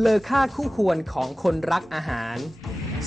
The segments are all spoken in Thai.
เลอค่าคู่ควรของคนรักอาหาร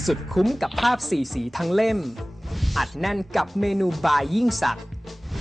สุดคุ้มกับภาพสีสีทั้งเล่ม อัดแน่นกับเมนูบายยิ่งสัก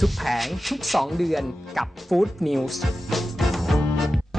ทุกแผงทุก 2 เดือนกับฟู้ดนิวส์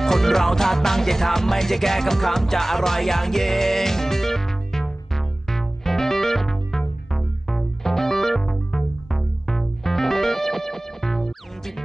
คนเราถ้าตั้งใจทำไม่ใช่แค่คำคำๆจะอร่อยอย่างยิ่ง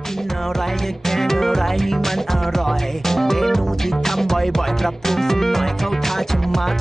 กินอะไรจะแกงอะไรให้มันอร่อย เมนูที่ทำบ่อยๆปรับปรุงสักหน่อยเข้าท่าชะมัด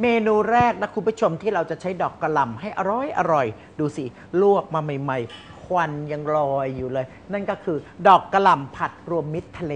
เมนูแรกนะคุณผู้ชมที่เราจะใช้ดอกกระหล่ำให้อร่อยอร่อย ดูสิ ลวกมาใหม่ๆ ควันยังลอยอยู่เลย นั่นก็คือดอกกระหล่ำผัดรวมมิตรทะเล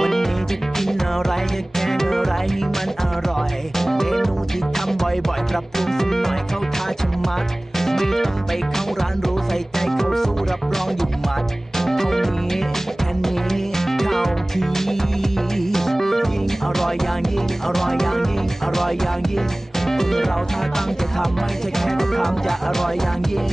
วันนี้จะกินอะไรจะแกงอะไรให้มันอร่อย เมนูที่ทำบ่อยๆปรับปรุงสักหน่อยเข้าท่าชะมัด ไม่ต้องไปเข้าร้านรู้ใส่ใจำไม่ใช่แค่คำจะอร่อยอย่างยิ่ง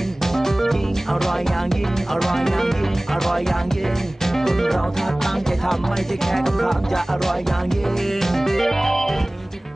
ยิ่งอร่อยอย่างยิ่งอร่อยอย่างยิ่งอร่อยอย่างยิ่งคนเราถ้าตั้งใจทำไม่ใช่แค่คำจะอร่อยอย่างยิ่ง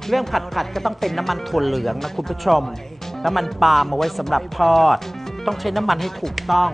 เรื่องผัดผัดก็ต้องเป็นน้ำมันถั่วเหลืองนะคุณผู้ชม น้ำมันปาล์มเอาไว้สำหรับทอด ต้องใช้น้ำมันให้ถูกต้อง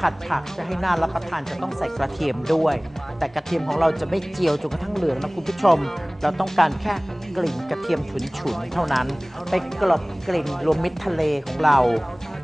ผัดผักจะให้น่ารับประทานจะต้องใส่กระเทียมด้วย แต่กระเทียมของเราจะไม่เจียวจนกระทั่งเหลืองนะคุณผู้ชม เราต้องการแค่กลิ่นกระเทียมฉุนๆเท่านั้น ไปกลบกลิ่นรวมมิตรทะเลของเรา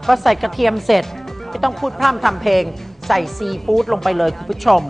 พอใส่กระเทียมเสร็จไม่ต้องพูดพร่ำทำเพลง ใส่ซีฟู้ดลงไปเลยคุณผู้ชม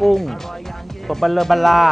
กุ้งตัวเบลเลอร์บลา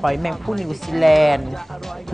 หอยแมงผู้นิวซีแลนด์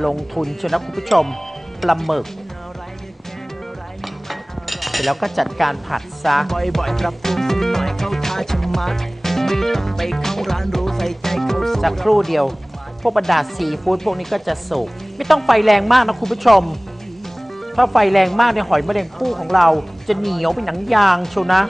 ลงทุนชวนะคุณผู้ชมปลาหมึก ร็จแล้วก็จัดการผัดซะ บ่อยๆปรับปรุงสักหน่อยเข้าท่าชะมัดไม่ต้องไปเข้าร้านรู้ใส่ใจเข้าสู้สักครู่เดียว พวกบรรดาซีฟู้ดพวกนี้ก็จะสุก ไม่ต้องไฟแรงมากนะคุณผู้ชม ถ้าไฟแรงมากเนี่ยหอยแมลงภู่ของเรา จะเหนียวเป็นหนังยางโชนะ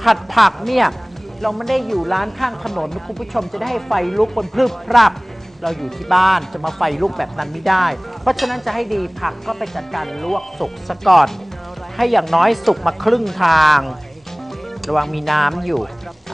ผัดผักเนี่ย เราไม่ได้อยู่ร้านข้างถนนนะคุณผู้ชมจะได้ให้ไฟลุกบนพรึบพรับ เราอยู่ที่บ้านจะมาไฟลุกแบบนั้นไม่ได้ เพราะฉะนั้นจะให้ดีผักก็ไปจัดการลวกสุกซะก่อน ให้อย่างน้อยสุกมาครึ่งทาง ระวังมีน้ำอยู่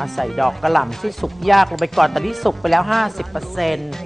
อาศัยดอกกระหล่ำที่สุกยากลงไปก่อนตอนนี้สุกไปแล้ว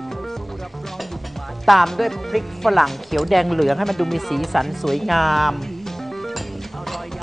50%ตามด้วยพริกฝรั่งเขียวแดงเหลืองให้มันดูมีสีสันสวยงาม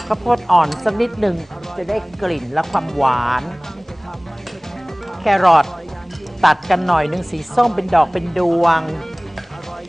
ข้าวโพดอ่อนสักนิดหนึ่งจะได้กลิ่นและความหวาน แครอท ตัดกันหน่อยหนึ่งสีส้มเป็นดอกเป็นดวง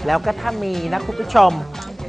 แล้วก็ถ้ามีนะคุณผู้ชม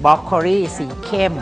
บล็อกโคลี่สีเข้ม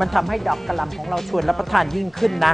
มันทำให้ดอกกระหล่ำของเราชวนรับประทานยิ่งขึ้นนะ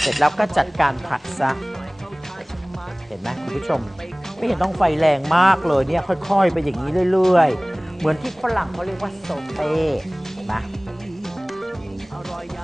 เสร็จแล้วก็จัดการผัดซะ เห็นไหมคุณผู้ชม ไม่เห็นต้องไฟแรงมากเลยเนี่ยค่อยๆ ไปอย่างนี้เรื่อยๆ เหมือนที่ฝรั่งเขาเรียกว่าโซเต้เห็นไหม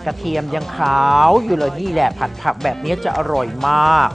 กระเทียมยังขาวอยู่เลยนี่แหละผัดผักแบบนี้จะอร่อยมาก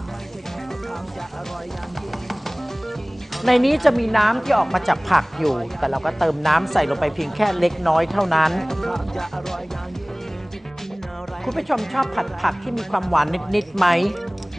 ในนี้จะมีน้ำที่ออกมาจากผักอยู่ แต่เราก็เติมน้ำใส่ลงไปเพียงแค่เล็กน้อยเท่านั้น คุณผู้ชมชอบผัดผักที่มีความหวานนิดๆไหม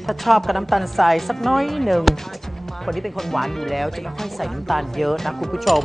ถ้าชอบกับน้ำตาลทรายสักน้อยหนึ่ง คนที่เป็นคนหวานอยู่แล้วจะไม่ค่อยใส่น้ำตาลเยอะนะคุณผู้ชม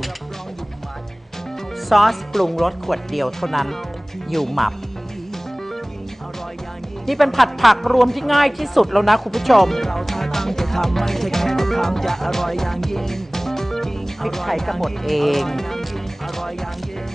ซอสปรุงรสขวดเดียวเท่านั้น อยู่หมับ นี่เป็นผัดผักรวมที่ง่ายที่สุดแล้วนะคุณผู้ชม เราถ้าตั้งใจทำไม่ใช่แค่คำจะอร่อยอย่างยิ่งพริกไทยก็หมดเองอร่อยอย่างยิ่ง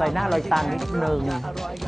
ลอยหน้าลอยตานิดนึง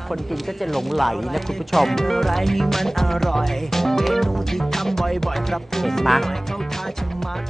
คนกินก็จะหลงไหลนะคุณผู้ชมอะไรให้มันอร่อยเมนูที่ทำบ่อยๆปรับปรุงเห็นไหมสักน่อยเข้าท่าชะมัด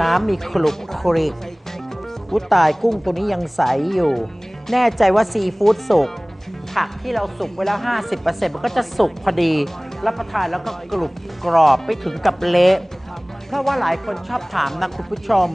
น้ำมีคลุกคลิกวุ้ตายกุ้งตัวนี้ยังใสอยู่ แน่ใจว่าซีฟู้ดสุก ผักที่เราสุกไว้แล้ว 50%มันก็จะสุกพอดี รับประทานแล้วก็กรุบกรอบไปถึงกับเละเพ ราะว่าหลายคนชอบถามนะคุณผู้ชม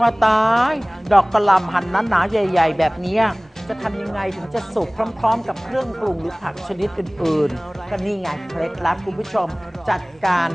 ว่าตายดอกกระหลำหั่นหนาๆใหญ่ ๆ แบบนี้จะทำยังไงถึงจะสุกพร้อม ๆ กับเครื่องปรุงหรือผักชนิดอื่นๆ ก็นี่ไงเคล็ดลับคุณผู้ชม จัดการ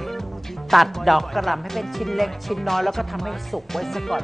ตัดดอกกระหล่ำให้เป็นชิ้นเล็กชิ้นน้อยแล้วก็ทำให้สุกไว้ซะก่อน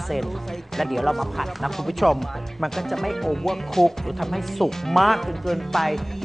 50%แล้วเดี๋ยวเรามาผัดนะคุณผู้ชม มันก็จะไม่โอเวอร์คุกหรือทำให้สุกมากจนเกินไป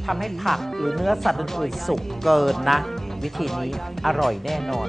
ทำให้ผักหรือเนื้อสัตว์อื่นๆสุกเกินนะ วิธีนี้อร่อยแน่นอน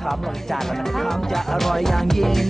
พร้อมลงจานแล้วนะคะคำจะอร่อยอย่างยิ่ง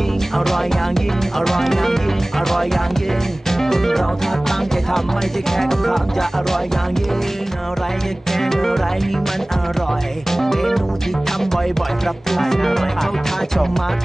ยิ่งอร่อยอย่างยิ่งอร่อยอย่างยิ่งอร่อยอย่างยิ่งคนเราถ้าตั้งใจทำไม่ใช่แค่คำคำจะอร่อยอย่างยิ่งอะไรจะแกงอะไรให้มันอร่อยเมนูที่ทำบ่อยๆปรับปรุงสักหน่อยเข้าท่าชะมัด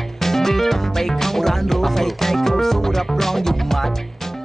ไม่ต้องไปเข้าร้านรู้ใส่ใจเขาสู้รับรองอยู่หมัด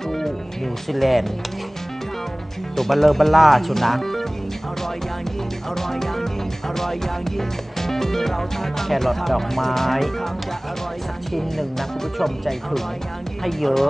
ตู้นิวซีแลนด์ตัวเบลเลอร์เบลล่าชุนะ อร่อยอย่างยิ่งอร่อยอย่างยิ่งอร่อยอย่างยิ่งเราถ้าตั้งแครอทดอกไม้ทำจะอร่อยอย่างยิ่งชิ้นหนึ่งนะคุณผู้ชมใจถึงให้เยอะ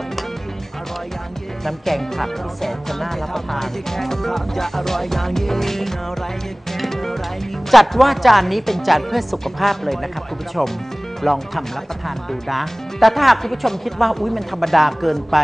อร่อยอย่างยิ่งน้ำแกงผักที่แสนจะน่ารับประทานที่แค่คำจะอร่อยอย่างยิ่งอะไรจะแกงอะไรให้มันจัดว่าจานนี้เป็นจานเพื่อสุขภาพเลยนะครับคุณผู้ชม ลองทำรับประทานดูนะ แต่ถ้าหากคุณผู้ชมคิดว่าอุ้ยมันธรรมดาเกินไป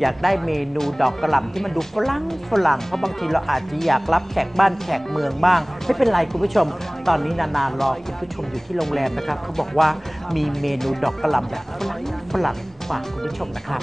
อยากได้เมนูดอกกระหล่ำที่มันดูฝรั่งฝรั่งเพราะบางทีเราอาจจะอยากรับแขกบ้านแขกเมืองบ้าง ไม่เป็นไรคุณผู้ชม ตอนนี้นานๆรอคุณผู้ชมอยู่ที่โรงแรมนะครับเขาบอกว่ามีเมนูดอกกระหล่ำแบบฝรั่งฝรั่งฝากคุณผู้ชมนะครับ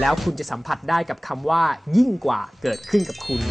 แล้วคุณจะสัมผัสได้กับคำว่า ยิ่งกว่าเกิดขึ้นกับคุณ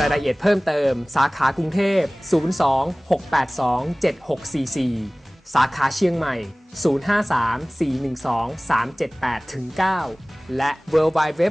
รายละเอียดเพิ่มเติม สาขากรุงเทพ 02-682-7644 สาขาเชียงใหม่ 053-412-378-9 และ w w w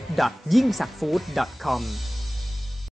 y i n g s a k f o o d c o m